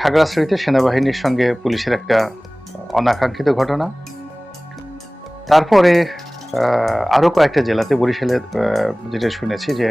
খাগড়াছড়িতে সেনাবাহিনীর সঙ্গে পুলিশের একটা অনাকাঙ্ক্ষিত ঘটনা। তারপরে আরও কয়েকটা জেলাতে বরিশালে যেটা শুনেছি যে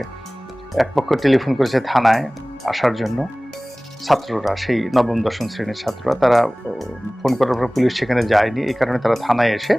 এক পক্ষ টেলিফোন করেছে থানায় আসার জন্য। ছাত্ররা, সেই নবম, দশম শ্রেণির ছাত্ররা, তারা ফোন করার পর পুলিশ সেখানে যায়নি। এই কারণে তারা থানায় এসে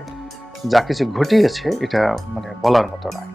যা কিছু ঘটিয়েছে, এটা মানে বলার মতো নয়।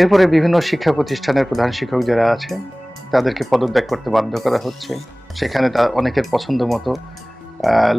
এরপরে বিভিন্ন শিক্ষা প্রতিষ্ঠানের প্রধান শিক্ষক যারা আছে, তাদেরকে পদত্যাগ করতে বাধ্য করা হচ্ছে। সেখানে তা অনেকের পছন্দ মতো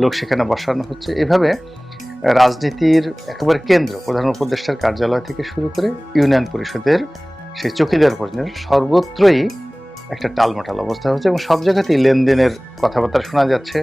লোক সেখানে বসানো হচ্ছে। এভাবে রাজনীতির একেবারে কেন্দ্র, প্রধান উপদেষ্টার কার্যালয় থেকে শুরু করে ইউনিয়ন পরিষদের সেই চকিদার পর্যন্ত সর্বত্রই একটা টালমাটাল অবস্থা হচ্ছে এবং সব জায়গাতেই লেনদেনের কথাবার্তা শোনা যাচ্ছে।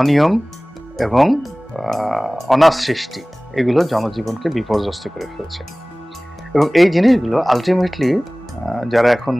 অনিয়ম এবং অনার সৃষ্টি, এগুলো জনজীবনকে বিপর্যস্ত করে ফেলছে। এবং এই জিনিসগুলো আলটিমেটলি যারা এখন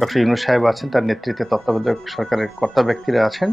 ডক্টর ইউনুস সাহেব আছেন, তার নেতৃত্বে তত্ত্বাবধায়ক সরকারের কর্তা ব্যক্তিরা আছেন।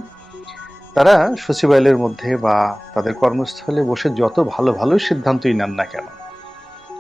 তারা সচিবালয়ের মধ্যে বা তাদের কর্মস্থলে বসে যত ভালো ভালো সিদ্ধান্তই নেন না কেন,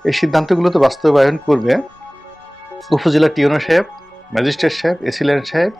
এই সিদ্ধান্তগুলো তো বাস্তবায়ন করবে উপজেলা টিওনো সাহেব, ম্যাজিস্ট্রেট সাহেব এসিলেন্ট সাহেব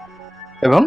এবং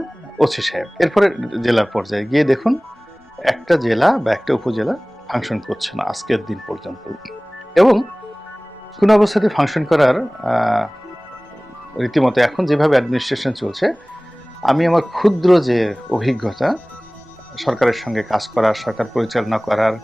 ওসি সাহেব। এরপরে জেলার পর্যায়ে গিয়ে দেখুন, একটা জেলা বা একটা উপজেলা ফাংশন করছে না, আজকের দিন পর্যন্ত। এবং কোনো অবস্থাতে ফাংশন করার রীতিমতো এখন যেভাবে অ্যাডমিনিস্ট্রেশন চলছে, আমি আমার ক্ষুদ্র যে অভিজ্ঞতা, সরকারের সঙ্গে কাজ করার সরকার পরিচালনা করার,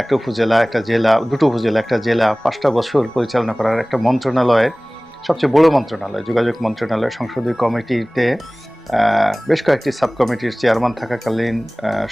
একটা উপজেলা, একটা জেলা, দুটো উপজেলা, একটা জেলা, পাঁচটা বছর পরিচালনা করার একটা মন্ত্রণালয়ের, সবচেয়ে বড় মন্ত্রণালয়, যোগাযোগ মন্ত্রণালয়, সংসদীয় কমিটিতে বেশ কয়েকটি সাব কমিটির চেয়ারম্যান থাকাকালীন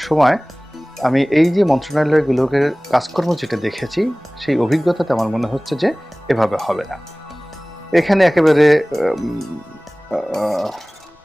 সময় আমি এই যে মন্ত্রণালয়গুলোকে কাজকর্ম যেটা দেখেছি, সেই অভিজ্ঞতাতে আমার মনে হচ্ছে যে এভাবে হবে না। এখানে একেবারে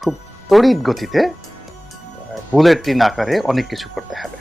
খুব তড়িৎ গতিতে বুলেট টিন আকারে অনেক কিছু করতে হবে।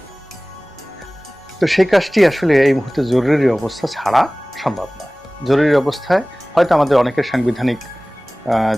তো সেই কাজটি আসলে এই মুহূর্তে জরুরি অবস্থা ছাড়া সম্ভব নয়। জরুরি অবস্থায় হয়তো আমাদের অনেকের সাংবিধানিক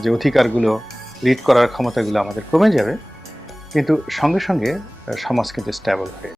যে অধিকারগুলো লিড করার ক্ষমতাগুলো আমাদের কমে যাবে, কিন্তু সঙ্গে সঙ্গে সমাজ কিন্তু স্ট্যাবল হয়ে